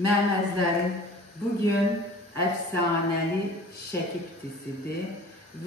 Məməzlərin bugün əfsanəli şəki pitisidir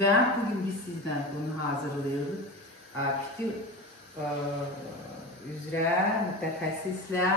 və bugün biz sizdən bunu hazırlayırıq. Piti ə, üzrə mütəxəssislə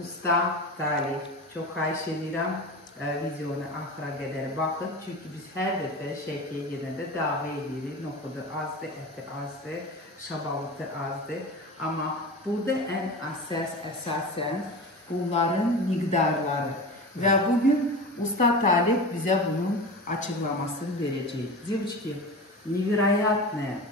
usta Talih. Çox xahiş edirəm ə, videonu axıra qədər baxın. Çünki biz hər dəfə şəkiyə gedəndə dava edirik. Noxudu azdır, əti azdır, şabalıtı azdır. Amma burada ən əsas, əsasən bunların miqdarları. Və bugün Usta Talib bizə bunun açıqlamasını verəcək. Девочки, невероятное,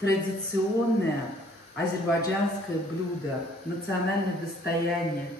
традиционное азербайджанское блюдо, национальное достояние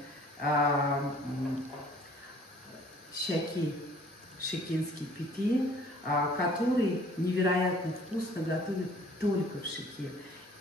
Шаки, шикинский пити, а, который невероятно вкусно готовят только в Шике.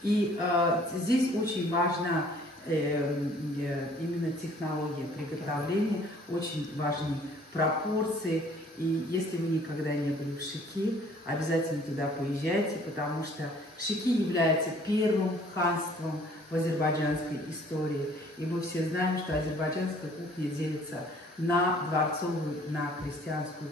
И а, здесь очень важна э, именно технология приготовления, очень важны пропорции. И если вы никогда не были в Шики, обязательно туда поезжайте, потому что Шики является первым ханством в азербайджанской истории. И мы все знаем, что азербайджанская кухня делится на дворцовую, на крестьянскую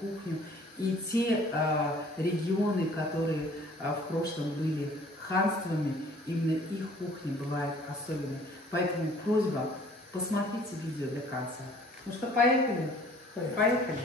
кухню. И те э, регионы, которые э, в прошлом были ханствами, именно их кухня бывает особенной. Поэтому просьба, посмотрите видео до конца. Ну что, поехали? Поехали.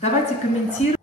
Давайте комментируем.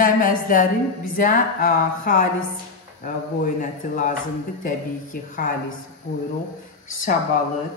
Məməzlərin bizə ə, xalis ə, qoyun əti lazımdır. Təbii ki, xalis quyruq, şabalıd.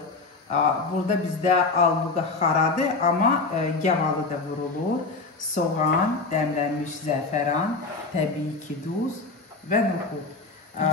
Ə, Burada bizdə albuqa xaradır, amma ə, yağalı da vurulur. Soğan, dəmlənmiş zəfəran, təbii ki, duz və noxud. Ə,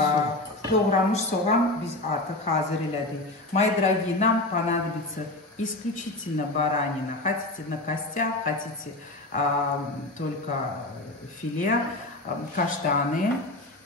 Doğranmış soğan biz artıq hazır elədik. Мои дорогие, нам понадобится исключительно баранина. Хотите на костях, хотите а, только филе, а, каштаны,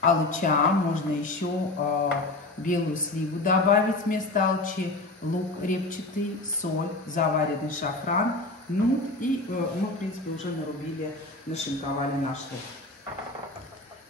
алыча, можно еще а, белую сливу добавить вместо алчи, лук репчатый, соль, заваренный шафран, нут и э, мы, в принципе, уже нарубили, нашинковали наш лук.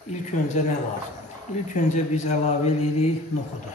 İlk öncə nə lazımdır? İlk öncə biz əlavə edirik noxudu.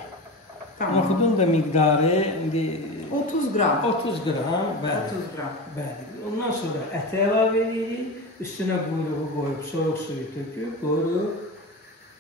Tamam. Noxudun da miqdarı indi 30 gram. 30 qram, bəli. 30 gram. Bəli. Ondan sonra əti əlavə edirik. Üstünə quyruğu qoyub soyuq suyu töküb, qoyuruq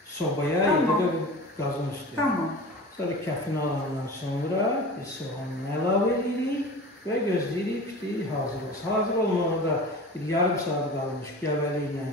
sobaya, Tamam. ya da qazın üstünə. Tamam. Sonra kəfini alandan sonra biz soğanını əlavə edirik və gözləyirik piti hazır olsun. Hazır olmağa da bir yarım saat qalmış gəvəliklə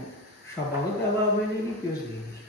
şabalıd əlavə edirik, gözləyirik.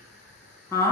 Ha,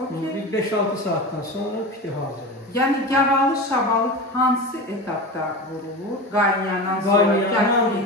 okey. Bir 5-6 saatdən sonra piti hazır olur. Yəni Gavalı Şabalı hansı etapda vurulur? Qaynayandan sonra,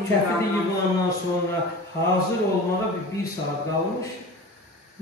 kəfili yığılandan sonra hazır olmağa bir, bir saat qalmış.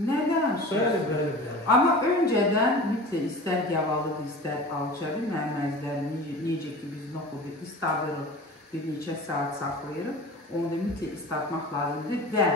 Nə danışırsınız? Bəli, bəli, bəli. Amma öncədən mitlə istər Gavalı, istər Alçavi məməzlərini necə ki biz noxudu istadırıq, bir neçə saat saxlayırıq. Onu da mütləq istatmaq lazımdır və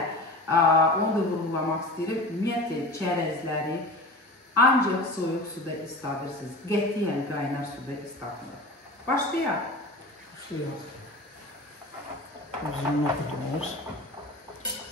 onu da vurğulamaq istəyirəm. Ümumiyyətlə çərəzləri, ancaq soyuq suda ısladırsınız. Qətiyyən qaynar suda ıslatmır. Başlayaq. Suyu Bizim noxudumuz.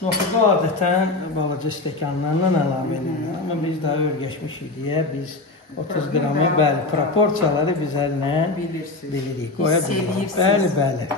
Noxudu adətən balaca stəkanlarla əlavə edilir. Amma biz daha öyrəşmişik deyə biz 30 qramı bəli, proporsiyaları biz əllə bilirik, qoya bilirik. Bəli, bəli.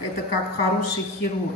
Это как хороший хирург.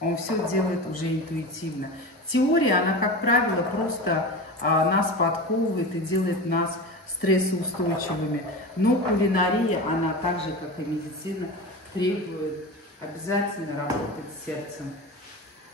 Он все делает уже интуитивно. Теория, она, как правило, просто а, нас подковывает и делает нас стрессоустойчивыми. Но кулинария, она так же, как и медицина, требует обязательно работать с сердцем.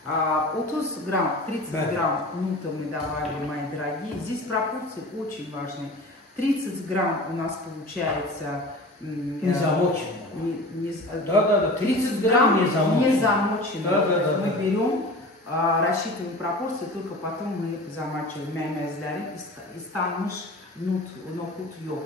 А, 30 грамм, 30 Да. грамм нута мы добавили, мои дорогие. Здесь пропорции очень важны. 30 грамм у нас получается... Не э, замочено. не- не з- Да, да, да. 30 грамм не замочено. не замочено. Да, да, да, мы берем, рассчитываем пропорции, только потом мы замачиваем məməzləri islanmış nut, nohut yox.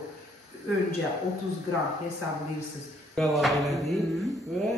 Öncə 30 qram hesablayırsınız. Əlavə elədik və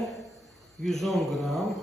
110 qram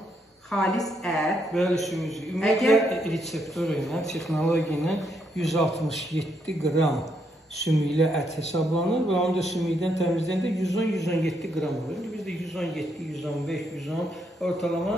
xalis ət. Bəli, sümüzü. Ümumiyyətlə reseptor ilə, texnologiya ilə 167 qram sümüklü ət hesablanır və onu da sümükdən təmizləyəndə 110-117 qram olur. İndi biz də 117, 115, 110 ortalama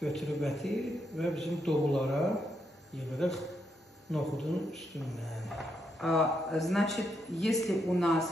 götürüb əti və bizim doğulara yığırıq noxudun üstündən. А, Значит, если у нас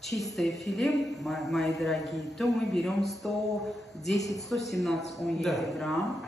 чистое филе, мо- мои дорогие, то мы берем 110, 117, он Да. грамм.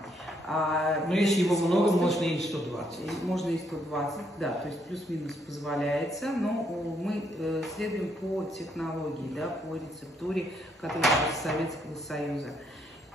А Но если его много, можно и 120. И Можно и 120, да, то есть плюс-минус позволяется, но мы э, следуем по технологии, да, по рецептуре, которая из Советского Союза.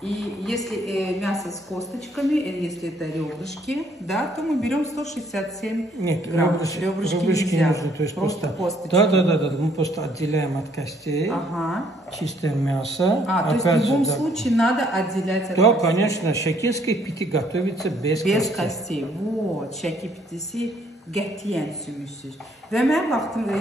И если э, мясо с косточками, или если это ребрышки, да, то мы берем 167 Нет, грамм. ребрышки, Ребрышки ребрышки нельзя, нужны, то есть просто просто... косточки. Да, да, да, да, мы просто отделяем от костей Ага. чистое мясо. А, то есть в любом да. случае надо отделять от Да, костей. конечно, шакинские пити готовятся без, Bez костей. kastey. Вот, şəki pitisi qətiyyən sümüksüz. Və mənim vaxtım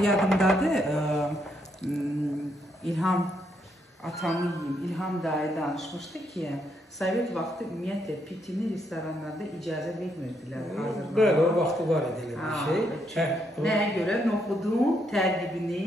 yadımdadır, ə, İlham atamı yiyim, İlham dayı danışmışdı ki, Sovet vaxtı ümumiyyətlə pitini restoranlarda icazə vermirdilər hazırlamaq. Böyle o vakti var edilen Ha, bir şey. Heh, o- Nəyə görə? Noxudun tərkibini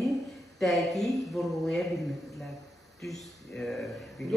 dəqiq vurğulaya bilmirdilər. Düz ə,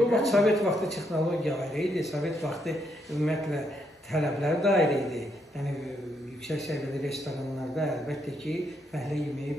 O vaxt Sovet vaxtı texnologiya ayrı idi, Sovet vaxtı ümumiyyətlə tələblər də ayrı idi. Yəni e, yüksək səviyyəli restoranlarda əlbəttə ki, fəhlə yeməyi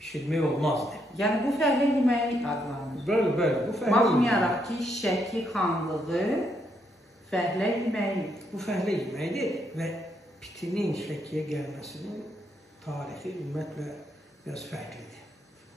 bişirmək olmazdı. Yəni bu fəhlə yeməyi adlanır. Bəli, bəli, bu fəhlə yeməyi. Baxmayaraq ki, Şəki xanlığı fəhlə yeməyi. Bu fəhlə yeməkdir və pitinin Şəkiyə gəlməsinin tarixi ümumiyyətlə biraz fərqlidir.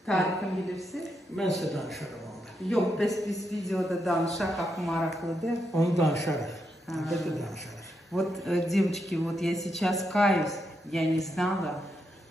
Tarixini bilirsiniz? Mən sizə danışaram onda. Yox, bəs biz videoda danışaq, axı maraqlıdır. Onu danışarıq. Ha. Əlbəttə danışarıq. Вот, э, девочки, вот я сейчас каюсь, я не знала,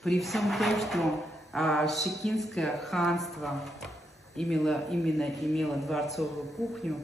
при всем том, что а, Шекинское ханство имело, именно имело дворцовую кухню,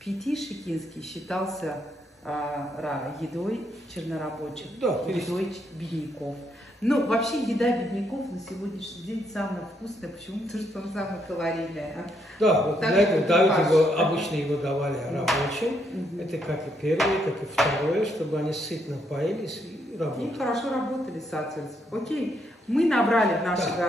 Пяти Шекинский считался а, едой чернорабочих, Да, есть- едой бедняков. Ну, вообще еда бедняков на сегодняшний день самая вкусная, почему? Потому что она самая калорийная. Да, вот Так для этого его, обычно его давали рабочим. Мгм. Это как и первое, как и второе, чтобы они сытно поелись и И работали. хорошо работали, соответственно. Окей, мы набрали в наши Да.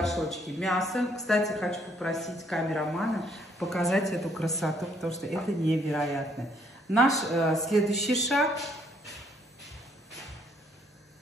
горшочки мясо. Кстати, хочу попросить камерамана показать эту красоту, потому что это невероятно. Наш э, следующий шаг.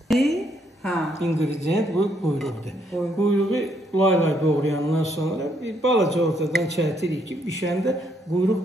И, ha, İngredient bu quyruqdur. Quyruq. Quyruğu lay-lay doğrayandan sonra bir balaca ortadan çərtirik ki, bişəndə quyruq.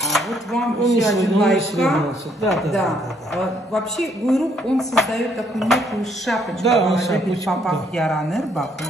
А вот вам Он еще один не лайфхак. Да, да, да, Да, да, а, вообще гуйрук, он создает такую некую шапочку. Да, он шапочку, папах да. яраныр, bakın,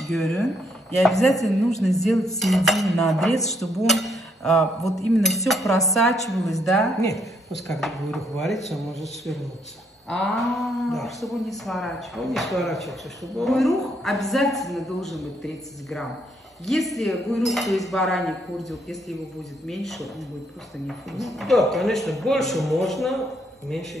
görün. И обязательно нужно сделать в середине надрез, чтобы он а, вот именно все просачивалось, да? Нет, просто когда quyruq варится, он может свернуться. А, Да. чтобы он не сворачивал. Он не сворачивается, чтобы он... Гуйрух обязательно должен быть 30 грамм. Если гуйрух, то есть бараний курдюк, если его будет меньше, он будет просто невкусный. Да, конечно, больше можно, меньше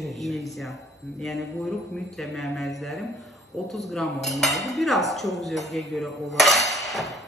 нельзя. Neyse. Yani buyruk mütlememezlerim 30 gram olmalı. Biraz çok zevke göre olar.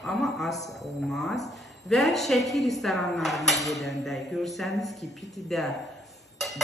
Ama az olmaz. Və Şəki restoranlarına gedəndə görsəniz ki, Pitidə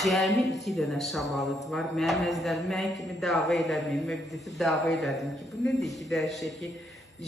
cəmi 2 dənə şabalıt var. Mənim əzizlərim, mən kimi dava eləməyin. Mən bir dəfə dava elədim ki, bu nədir ki, də Şəki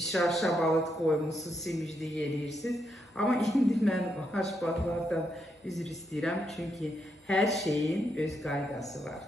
şa şabalıt qoymusunuz, simicli yerirsiniz. Amma indi mən aşbazlardan üzr istəyirəm, çünki hər şeyin öz qaydası var.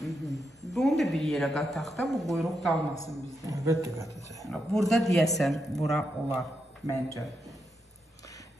Mhm. Bunu da bir yerə qataq da, bu quyruq qalmasın bizdə. Elbette katacağım. Burada deyəsən bura olar məncə.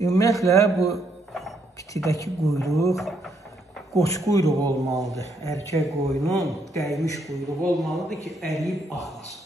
Ümumiyyətlə bu pitidəki quyruq qoç quyruğu olmalıdır. Erkək qoyunun dəymiş quyruğu olmalıdır ki, əriyib axmasın.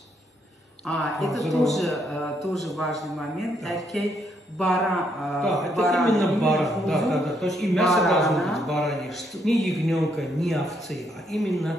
А, это Здорово. тоже, э, тоже важный момент. Эркей бара, э, Да, это баран, именно баран. Да, да, да. То есть и мясо должно барана, быть баранье. Не ягненка, не овцы, а именно,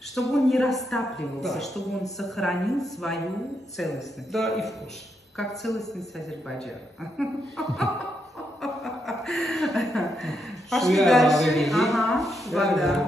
Чтобы он не растапливался, Да. чтобы он сохранил свою целостность. да, и вкус. Как целостность Азербайджана. Пошли дальше. Ага, вода.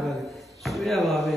Suya və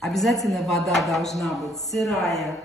Обязательно вода должна быть сырая,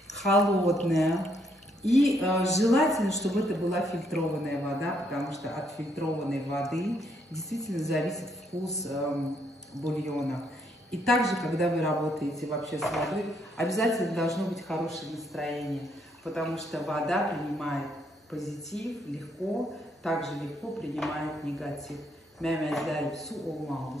холодная. И э, желательно, чтобы это была фильтрованная вода, потому что от фильтрованной воды действительно зависит вкус э, бульона. И также, когда вы работаете вообще с водой, обязательно должно быть хорошее настроение, потому что вода принимает позитив легко, также lегко принимает негатив. Məmədlər su olmalı,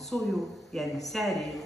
soyuq, yəni sərin,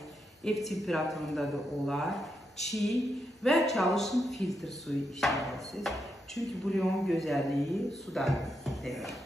ev temperaturunda da olar, çiğ və çalışın filtr suyu işlədəsiniz. Çünki bulyonun gözəlliyi sudadır demək.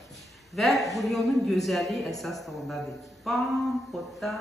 Və bulyonun gözəlliyi əsas da ondadır ki, bam, xodda,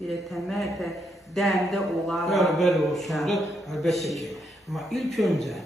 belə təmətə, dəmdə olaraq. Bəli, bəli, olsun da, əlbəttə ki. Amma ilk öncə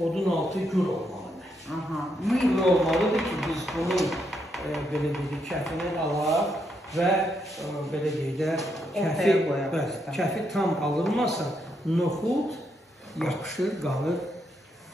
odun altı gül olmalıdır. Aha, Gül olmalıdır ki, biz bunun e, belə deyək, kəfini alaq və e, belə deyək də kəfi, bəli, kəfi tam alınmasa, noxud yapışır, qalır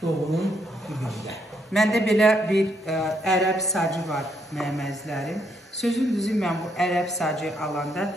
doğunun dibində. Məndə belə bir ə, ərəb sacı var məməzlərim. Sözün düzü mən bu ərəb sacı alanda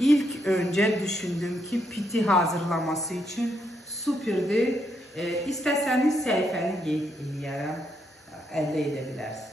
ilk öncə düşündüm ki, piti hazırlaması üçün superdir. E, istəsəniz səhifəni qeyd eləyərəm, əldə edə bilərsiniz.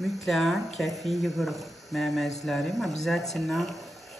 Mütləq kəfini yığırıq məməzlərim. Обязательно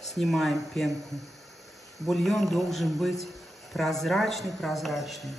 снимаем пенку. Бульон должен быть прозрачный-прозрачный.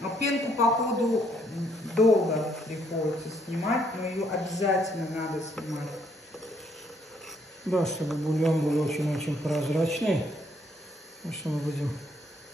А пенку, по ходу, долго приходится снимать, но ее обязательно надо снимать. Да, чтобы бульон был очень-очень прозрачный. Ну, что мы будем...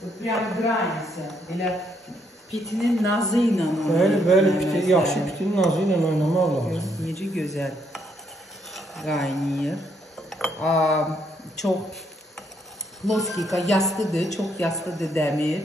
Вот прям граница. Elə pitinin nazı ilə Bəli, bəli, piti, yaxşı pitinin nazı ilə oynamaq lazım. Necə gözəl qaynayır. Çox ploskika yastıdır, çox yastıdır dəmir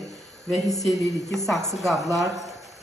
və hiss edirik ki, saxsı qablar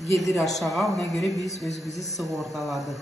gedir aşağı. Ona görə biz özümüzü sığortaladıq.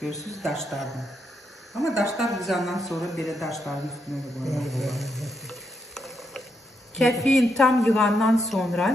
Görürsünüz daşlardan. Amma daşlar qızandan sonra belə daşların üstünə qoymaq. Kəfin tam yığandan sonra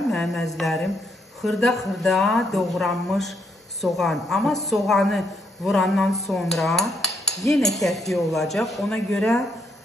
məməzlərim xırda-xırda doğranmış soğan. Amma soğanı vurandan sonra yenə kəfi olacaq. Ona görə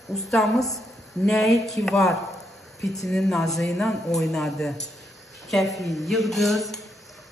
ustamız nəyi ki var pitinin nazı ilə oynadı. Kəfi yığdız,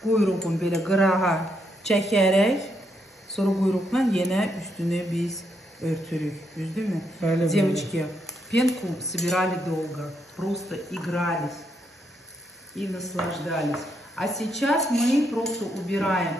quyruğun belə qırağa çəkərək, sonra quyruqla yenə üstünü biz örtürük. Düzdürmü? Bəli, bəli. Девочки, пенку собирали долго, просто игрались и наслаждались. А сейчас мы просто убираем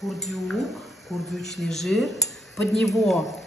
курдюк, курдючный жир, под него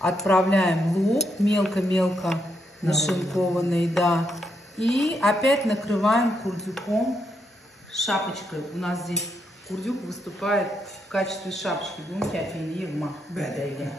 отправляем лук мелко-мелко нашинкованный, да, и опять накрываем курдюком шапочкой. У нас здесь курдюк выступает в качестве шапочки. Da yığar.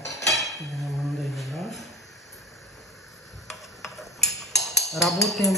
Работаем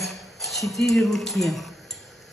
четыре руки.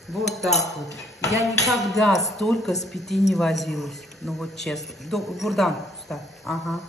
Вот так вот. Я никогда столько с пяти не возилась. Ну вот честно. До- Бурдан, ставь. Ага.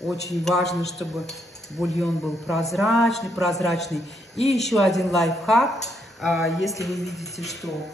Очень важно, чтобы бульон был прозрачный, прозрачный. И еще один лайфхак. А, Если вы видите, что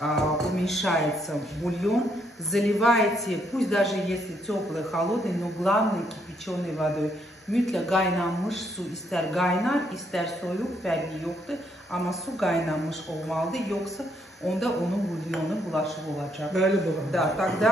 а, уменьшается бульон, заливайте, пусть даже если теплый, холодный, но главное кипяченой водой. Mütlə qaynanmış su istər qaynar, istər soyuq, fərqi yoxdur. Amma su qaynanmış olmalıdır, yoxsa onda onun bulyonu bulaşıq olacaq. Bəli, baba. Да, тогда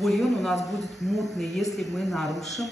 бульон у нас будет mutный, если мы нарушим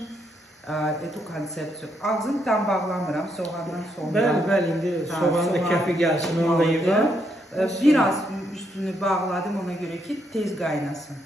а, эту концепцию. Ağzını tam bağlamıram soğandan sonra. Bəli, bəli, indi Ha, soğanın da soğan kəfi gəlsin, onu da tutmalıdır. yığar. Ee, Biraz üstünü bağladım ona göre ki tez qaynasın.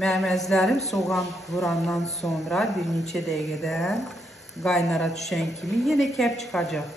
Məməzlərim soğan vurandan sonra bir neçə dəqiqədən qaynara düşən kimi yenə kəf çıxacaq.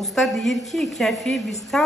Usta deyir ki, kəfi biz ta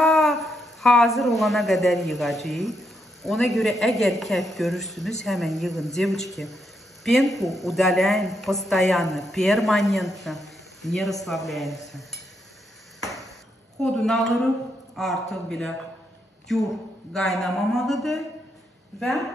hazır olana qədər yığacağıq. Ona görə əgər kəf görürsünüz, həmən yığın. Девочки, пенку удаляем постоянно, перманентно. Не расслабляемся. Xodunu alırıq, artıq belə gur qaynamamalıdır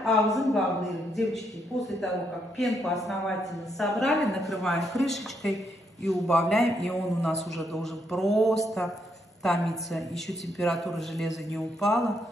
Ağzını bağlayırıq. Девочки, после того, как пенку основательно собрали, накрываем крышечкой и убавляем, и он у нас уже должен просто томиться, еще температура железа не упала,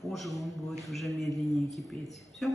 позже он будет уже медленнее кипеть. Все.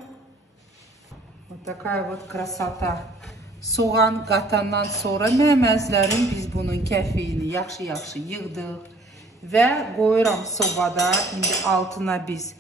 Вот такая вот красота. Soğan qatandan sonra məməzlərin biz bunun kəfiyini yaxşı-yaxşı yığdıq və qoyuram sobada. İndi altına biz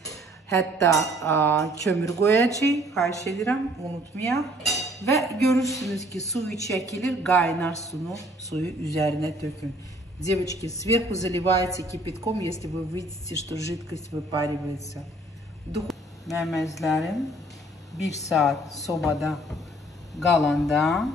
hətta ə, kömür qoyacağıq. Xahiş edirəm, unutmayaq. Və görürsünüz ki, suyu çəkilir, qaynar sunu, suyu üzərinə tökün. Девочки, сверху заливаете кипятком, если вы видите, что жидкость выпаривается. Дух məməzlərim 1 saat sobada qalanda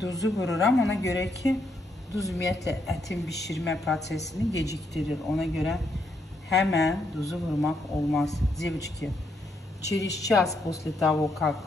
duzu vururam. Ona görə ki, duz ümumiyyətlə ətin bişirmə prosesini gecikdirir. Ona görə həmən duzu vurmaq olmaz. Девочки, через час после того, как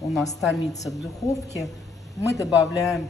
у нас томится в духовке, мы добавляем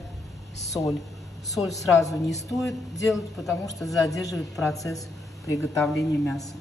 соль. Соль сразу не стоит делать, потому что задерживает процесс приготовления мяса.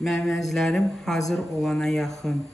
Məməzlərim hazır olana yaxın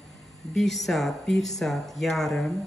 1 saat, 1 saat yarım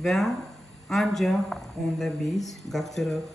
və ancaq onda biz qatırıq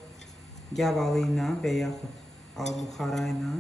gavalı ilə və yaxud albuxara ilə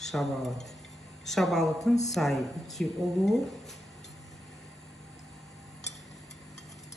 şabalıt. Şabalıtın sayı 2 olur.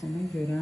Ona görə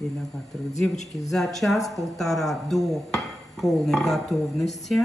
belə qatırıq. Девочки, за час-полтора до полной готовности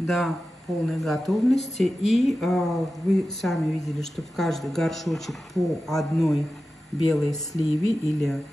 до полной готовности. И э, вы сами видели, что в каждый горшочек по одной белой сливе или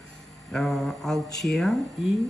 э, алче и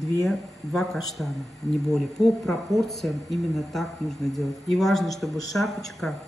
две, два каштана, не более. По пропорциям именно так нужно делать. И важно, чтобы шапочка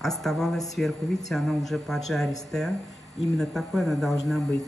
оставалась сверху. Видите, она уже поджаристая. Именно такой она должна быть.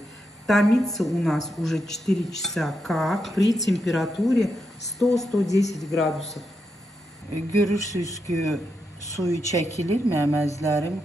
Томится у нас уже 4 часа как при температуре 100-110 gradusов. Görürsünüz suyu çekilir məməzlərim.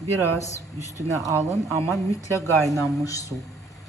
Biraz üstüne alın ama mütləq qaynanmış su.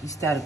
İster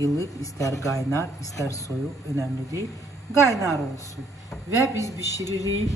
ılık, ister kaynar, ister soyuq, önemli değil. Qaynar olsun. Və biz bişiririk.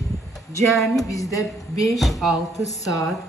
Cəmi bizdə 5-6 saat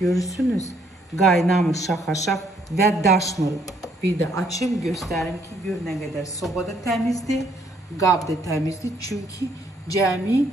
görürsünüz qaynamır şaxaşax və daşmır. Bir də açım göstərim ki, gör nə qədər sobada təmizdir, qab da təmizdir. Çünki cəmi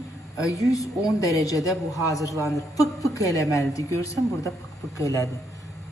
110 derecede bu hazırlanır. Pık pık eləməlidir. Görsən burada pık pık elədi.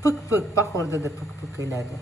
Pık pık, bak orada da pık pık elədi.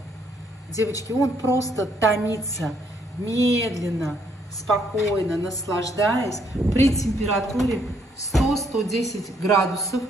Девочки, он просто томится медленно, спокойно, наслаждаясь при температуре 100-110 градусов.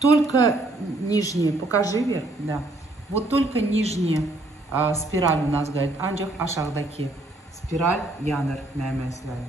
Только нижние, покажи вверх, да. Вот только нижняя а, спираль у нас говорит, ancak aşağıdaki spiral yanır məməzləri.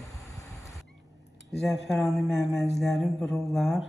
Zəfəranı məməzləri vururlar.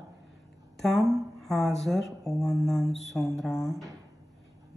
Tam hazır olandan sonra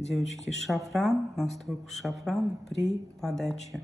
девочки шафран, настойку шафран при подаче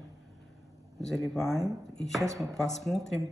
заливают. И сейчас мы посмотрим,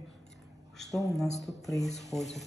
что у нас тут происходит.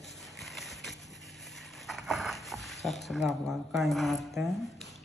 Saksıqablar qaynardı. Вот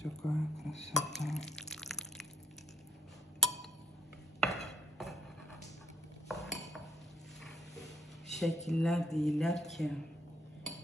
такая красота. Şəkillər deyirlər ki,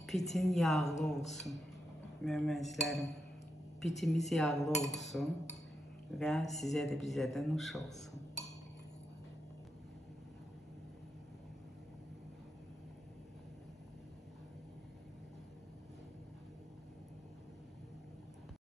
pitin yağlı olsun. Məməzlərim, pitimiz yağlı olsun və sizə də bizə də nuş olsun.